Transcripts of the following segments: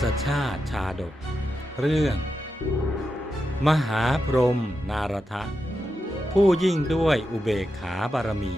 สชาติชาดก เรื่อง มหาพรหมนารทะ ผู้ยิ่งด้วยอุเบกขาบารมี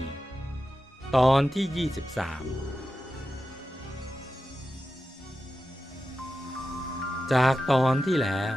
ตอนที่ 23 จากตอนที่แล้ว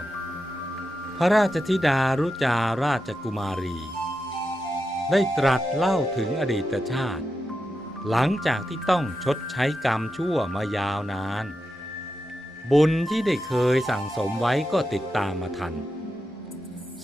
พระราชธิดารุจาราชกุมารี ได้ตรัสเล่าถึงอดีตชาติ หลังจากที่ต้องชดใช้กรรมชั่วมายาวนาน บุญที่ได้เคยสั่งสมไว้ก็ติดตามมาทัน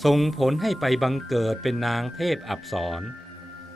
ส่งผลให้ไปบังเกิดเป็นนางเทพอับสร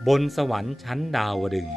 บนสวรรค์ชั้นดาวดึง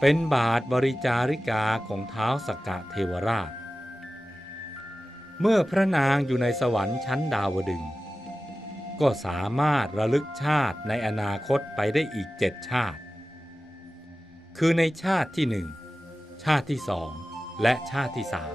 เป็นบาทบริจาริกาของเท้าสกกะเทวราช เมื่อพระนางอยู่ในสวรรค์ชั้นดาวดึง ก็สามารถระลึกชาติในอนาคตไปได้อีกเจ็ดชาติ คือในชาติที่หนึ่ง ชาติที่สอง และชาติที่สาม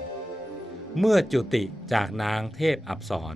เมื่อจุติจากนางเทพอับสร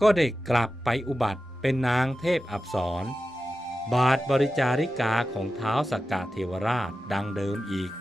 ก็ได้กลับไปอุบัติเป็นนางเทพอับสรบาทบริจาริกาของเท้าสกกะเทวราชดังเดิมอีก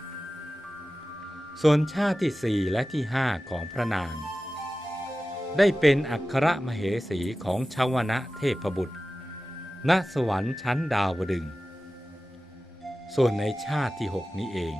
ส่วนชาติที่สี่และที่ห้าของพระนาง ได้เป็นอัครมเหสีของชาวนะเทพบุตร ณสวรรค์ชั้นดาวดึง ส่วนในชาติที่หกนี้เอง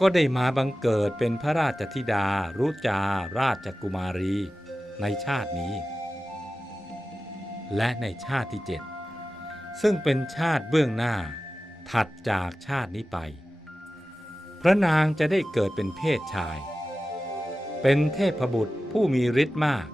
ก็ได้มาบังเกิดเป็นพระราชธิดา รุจาราชกุมารี ในชาตินี้ และในชาติที่เจ็ดซึ่งเป็นชาติเบื้องหน้า ถัดจากชาตินี้ไป พระนางจะได้เกิดเป็นเพศชาย เป็นเทพบุตรผู้มีฤทธิ์มาก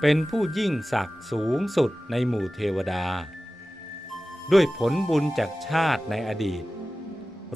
เป็นผู้ยิ่งศักดิ์สูงสุดในหมู่เทวดา ด้วยผลบุญจากชาติในอดีต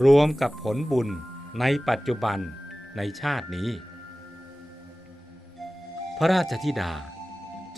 รวมกับผลบุญ ในปัจจุบันในชาตินี้ พระราชธิดา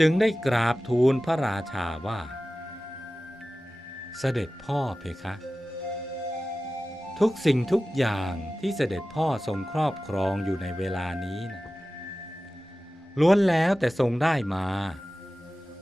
จึงได้กราบทูลพระราชาว่า เสด็จพ่อเพคะ ทุกสิ่งทุกอย่างที่เสด็จพ่อทรงครอบครองอยู่ในเวลานี้นะล้วนแล้วแต่ทรงได้มา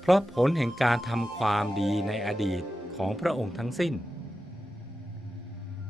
เพราะผลแห่งการทำความดีในอดีตของพระองค์ทั้งสิ้น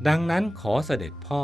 ดังนั้นขอเสด็จพ่อ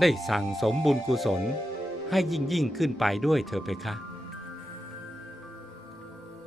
ได้สั่งสมบุญกุศลให้ยิ่งยิ่งขึ้นไปด้วยเธอเพคะ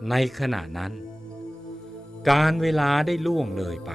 ในขณะนั้น การเวลาได้ล่วงเลยไป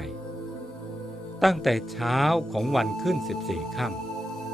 ตั้งแต่เช้าของวันขึ้นสิบสี่ค่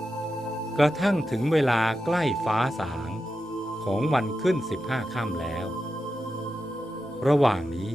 ำกระทั่งถึงเวลาใกล้ฟ้าสางของวันขึ้นสิบห้าค่ำแล้ว ระหว่างนี้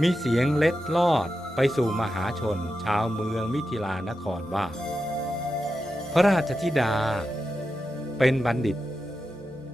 มีเสียงเล็ดลอดไปสู่มหาชนชาวเมืองมิถิลานครว่า พระราชธิดา เป็นบัณฑิต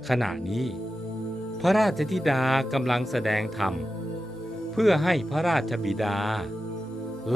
ขณะนี้ พระราชธิดากำลังแสดงธรรม เพื่อให้พระราชบิดา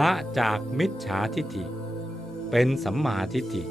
ละจากมิจฉาทิฏฐิ เป็นสัมมาทิฏฐิ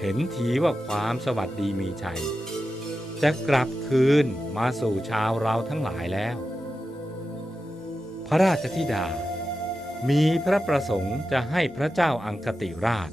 เห็นทีว่าความสวัสดีมีชัย จะกลับคืนมาสู่ชาวเราทั้งหลายแล้ว พระราชธิดามีพระประสงค์จะให้พระเจ้าอังคติราช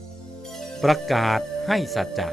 ประกาศให้สัจจะ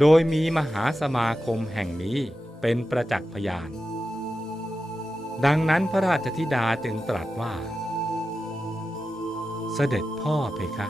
โดยมีมหาสมาคมแห่งนี้เป็นประจักษ์พยาน ดังนั้นพระราชธิดาจึงตรัสว่า เสด็จพ่อเพคะ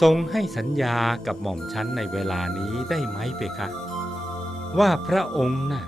ทรงให้สัญญากับหม่อมชั้นในเวลานี้ได้ไหมเพคะ ว่าพระองค์น่ะ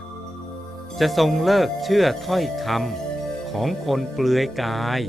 จะทรงเลิกเชื่อถ้อยคำของคนเปลือยกาย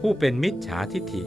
ผู้เป็นมิจฉาทิฏฐิ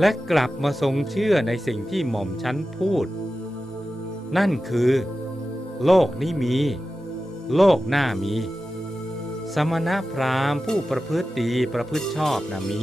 และกลับมาทรงเชื่อในสิ่งที่หม่อมชั้นพูด นั่นคือ โลกนี้มี โลกหน้ามี สมณพราหมณ์ผู้ประพฤติดีประพฤติชอบนะมี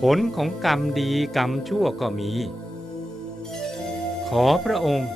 ผลของกรรมดีกรรมชั่วก็มี ขอพระองค์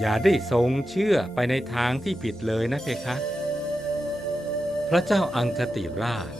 อย่าได้ทรงเชื่อไปในทางที่ผิดเลยนะเพคะ พระเจ้าอังคติราช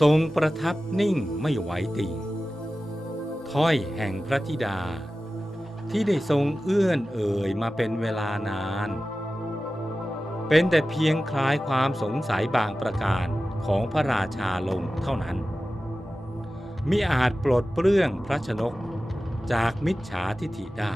ทรงประทับนิ่งไม่ไหวติงถ้อยแห่งพระธิดา ที่ได้ทรงเอื้อนเอ่ยมาเป็นเวลานาน เป็นแต่เพียงคลายความสงสัยบางประการของพระราชาลงเท่านั้น มิอาจปลดเปลื้องพระชนกจากมิจฉาทิฐิได้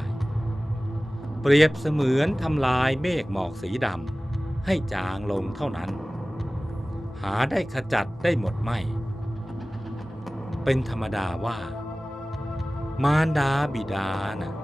เปรียบเสมือนทำลายเมฆหมอกสีดำให้จางลงเท่านั้น หาได้ขจัดได้หมดไม่ เป็นธรรมดาว่า มารดาบิดานะ่ะ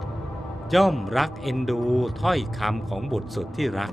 ย่อมรักเอ็นดูถ้อยคำของบุตรสุดที่รัก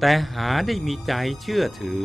แต่หาได้มีใจเชื่อถือ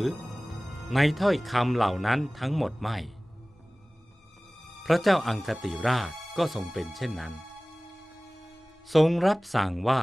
ในถ้อยคำเหล่านั้นทั้งหมดไม่ พระเจ้าอังคติราชก็ทรงเป็นเช่นนั้น ทรงรับสั่งว่า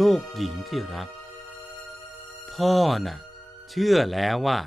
ลูกหญิงที่รัก พ่อน่ะ เชื่อแล้วว่า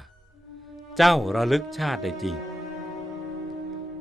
เจ้าระลึกชาติได้จริง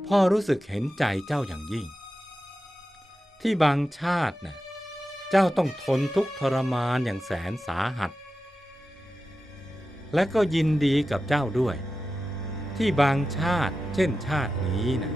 พ่อรู้สึกเห็นใจเจ้าอย่างยิ่ง ที่บางชาติน่ะเจ้าต้องทนทุกทรมานอย่างแสนสาหัส และก็ยินดีกับเจ้าด้วย ที่บางชาติ เช่นชาตินี้นะ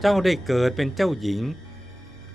เจ้าได้เกิดเป็นเจ้าหญิง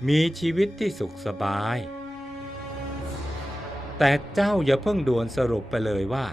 มีชีวิตที่สุขสบาย แต่เจ้าอย่าเพิ่งด่วนสรุปไปเลยว่า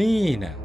นี่นะ่ะ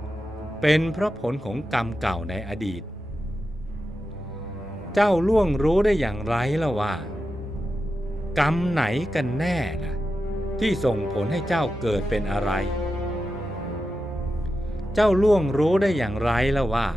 เป็นเพราะผลของกรรมเก่าในอดีต เจ้าล่วงรู้ได้อย่างไรล่ะว่า กรรมไหนกันแน่นะที่ส่งผลให้เจ้าเกิดเป็นอะไร เจ้าล่วงรู้ได้อย่างไรล่ะว่า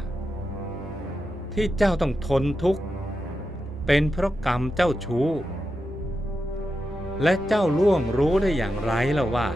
ที่เจ้าต้องทนทุกข์ เป็นเพราะกรรมเจ้าชู้ และเจ้าล่วงรู้ได้อย่างไรล่ะว่า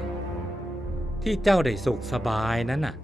ที่เจ้าได้สุขสบายนั้นน่ะ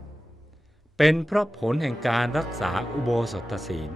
เป็นเพราะผลแห่งการรักษาอุโบสถศีล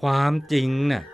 ความจริงน่ะ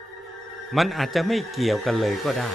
มันอาจจะไม่เกี่ยวกันเลยก็ได้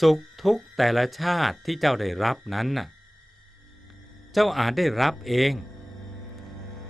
สุขทุกข์แต่ละชาติที่เจ้าได้รับนั้นน่ะ เจ้าอาจได้รับเอง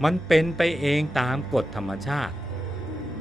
มันเป็นไปเองตามกฎธรรมชาติ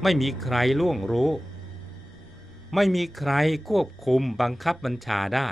ไม่มีใครล่วงรู้ ไม่มีใครควบคุมบังคับบัญชาได้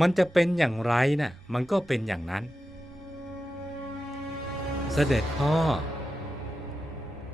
มันจะเป็นอย่างไรนะ่ะมันก็เป็นอย่างนั้น เสด็จพ่อ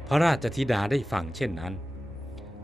พระราชธิดาได้ฟังเช่นนั้น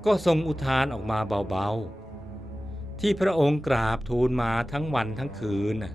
ก็ทรงอุทานออกมาเบาๆ ที่พระองค์กราบทูลมาทั้งวันทั้งคืนน่ะ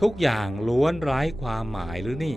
ทุกอย่างล้วนไร้ความหมายหรือนี่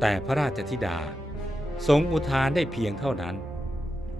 แต่พระราชธิดาทรงอุทานได้เพียงเท่านั้น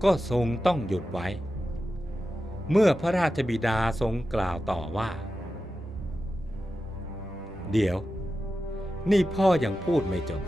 ก็ทรงต้องหยุดไว้ เมื่อพระราชบิดาทรงกล่าวต่อว่า เดี๋ยว นี่พ่อยังพูดไม่จบ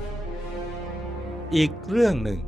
อีกเรื่องหนึ่ง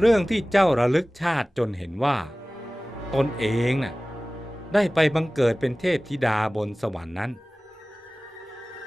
เรื่องที่เจ้าระลึกชาติจนเห็นว่า ตนเองน่ะได้ไปบังเกิดเป็นเทพธิดาบนสวรรค์นั้น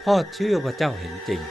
พ่อเชื่อว่าเจ้าเห็นจริง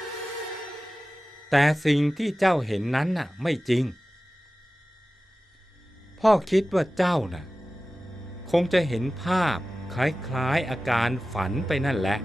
แต่สิ่งที่เจ้าเห็นนั้นน่ะไม่จริง พ่อคิดว่าเจ้าน่ะ คงจะเห็นภาพคล้ายๆอาการฝันไปนั่นแหละ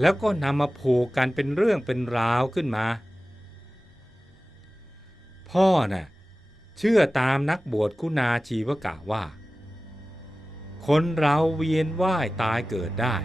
แล้วก็นำมาผูกกันเป็นเรื่องเป็นราวขึ้นมา พ่อน่ะเชื่อตามนักบวชคุณาชีวกะว่า คนเราเวียนว่ายตายเกิดได้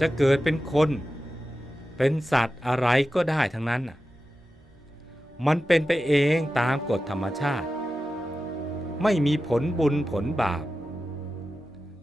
จะเกิดเป็นคน เป็นสัตว์อะไรก็ได้ทั้งนั้นน่ะมันเป็นไปเองตามกฎธรรมชาติ ไม่มีผลบุญผลบาป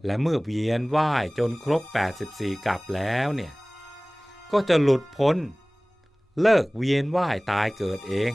และเมื่อเวียนว่ายจนครบ 84 กลับแล้วเนี่ย ก็จะหลุดพ้น เลิกเวียนว่ายตายเกิดเอง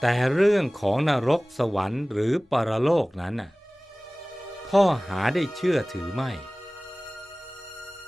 แต่เรื่องของนรกสวรรค์หรือปรโลกนั้นน่ะพ่อหาได้เชื่อถือไม่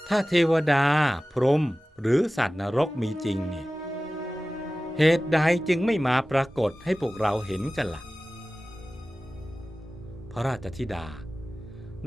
ถ้าเทวดา พรหมหรือสัตว์นรกมีจริงเนี่ยเหตุใดจึงไม่มาปรากฏให้พวกเราเห็นกันละ่ะ พระราชธิดา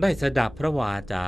ได้สดับพระวาจา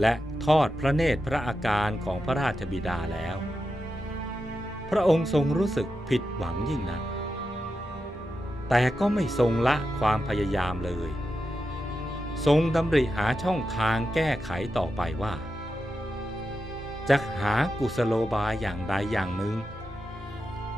และทอดพระเนตรพระอาการของพระราชบิดาแล้ว พระองค์ทรงรู้สึกผิดหวังยิ่งนัก แต่ก็ไม่ทรงละความพยายามเลย ทรงดำริหาช่องทางแก้ไขต่อไปว่าจะหากุศโลบายอย่างใดอย่างหนึ่ง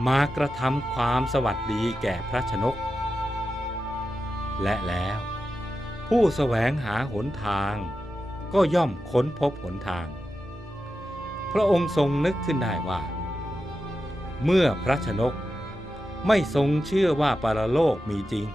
มากระทำความสวัสดีแก่พระชนก และแล้ว ผู้แสวงหาหนทาง ก็ย่อมค้นพบหนทาง พระองค์ทรงนึกขึ้นได้ว่า เมื่อพระชนกไม่ทรงเชื่อว่าปรโลกมีจริง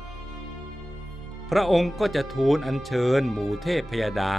พระองค์ก็จะทูลอัญเชิญหมู่เทพพยาดา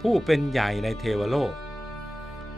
ผู้เป็นใหญ่ในเทวโลก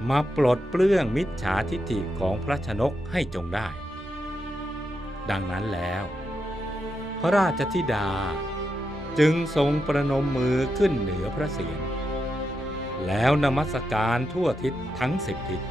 มาปลดเปลื้องมิจฉาทิฏฐิของพระชนกให้จงได้ ดังนั้นแล้ว ระราชธิดา จึงทรงประนมมือขึ้นเหนือพระเศียรแล้วนมัสการทั่วทิศทั้งสิบทิศ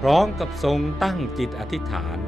พร้อมกับทรงตั้งจิตอธิษฐาน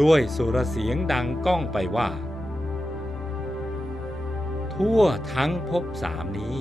ด้วยสุรเสียงดังก้องไปว่า ทั่วทั้งภพสามนี้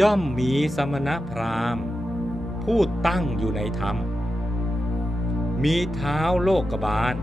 ย่อมมีสมณพราหมณ์ ผู้ตั้งอยู่ในธรรม มีเท้าโลกบาล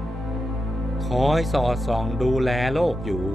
คอยสอดส่องดูแลโลกอยู่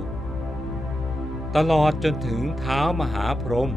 ตลอดจนถึงเท้ามหาพรหม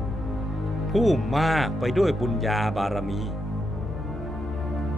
ผู้มากไปด้วยบุญญาบารมี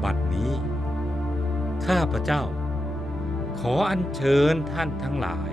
บัดนี้ ข้าพระเจ้า ขออัญเชิญท่านทั้งหลาย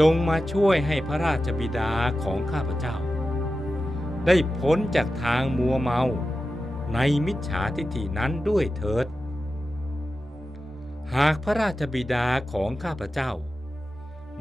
จงมาช่วยให้พระราชบิดาของข้าพระเจ้า ได้พ้นจากทางมัวเมาในมิจฉาทิฏฐินั้นด้วยเถิด หากพระราชบิดาของข้าพเจ้า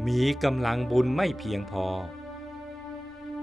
มีกำลังบุญไม่เพียงพอ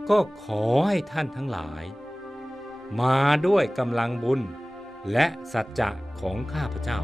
ก็ขอให้ท่านทั้งหลาย มาด้วยกำลังบุญและสัจจะของข้าพเจ้า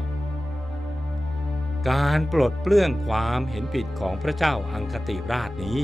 การปลดเปลื้องความเห็นผิดของพระเจ้าอังคติราชนี้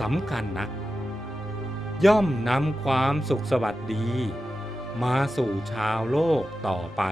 สำคัญนัก ย่อมนำความสุขสวัสดี มาสู่ชาวโลกต่อไป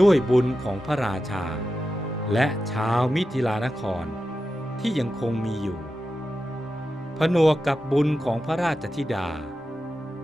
ด้วยบุญของพระราชา และชาวมิถิลานครที่ยังคงมีอยู่ผนวกกับบุญของพระราชธิดา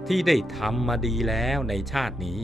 ที่ได้ทำมาดีแล้วในชาตินี้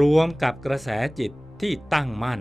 รวมกับกระแสจิตที่ตั้งมั่น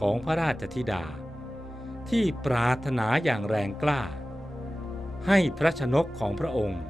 ของพระราชธิดา ที่ปรารถนาอย่างแรงกล้า ให้พระชนกของพระองค์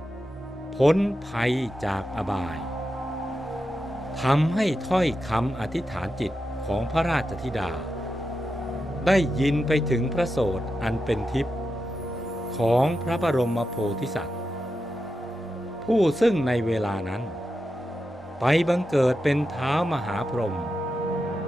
พ้นภัยจากอบาย ทำให้ถ้อยคำอธิษฐานจิตของพระราชธิดา ได้ยินไปถึงพระโสดอันเป็นทิพย์ของพระบรมโพธิสัตว์ ผู้ซึ่งในเวลานั้น ไปบังเกิดเป็นเท้ามหาพรหม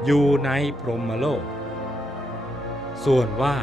อยู่ในพรหมโลก ส่วนว่า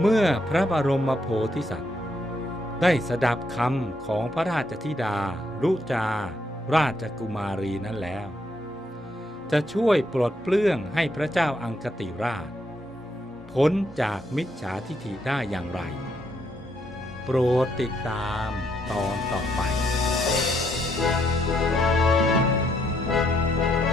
เมื่อพระบรมโพธิสัตว์ ได้สดับคำของพระราชธิดารุจา ราชกุมารีนั้นแล้ว จะช่วยปลดเปลื้องให้พระเจ้าอังคติราช พ้นจากมิจฉาทิฐิได้อย่างไร โปรดติดตามตอนต่อไป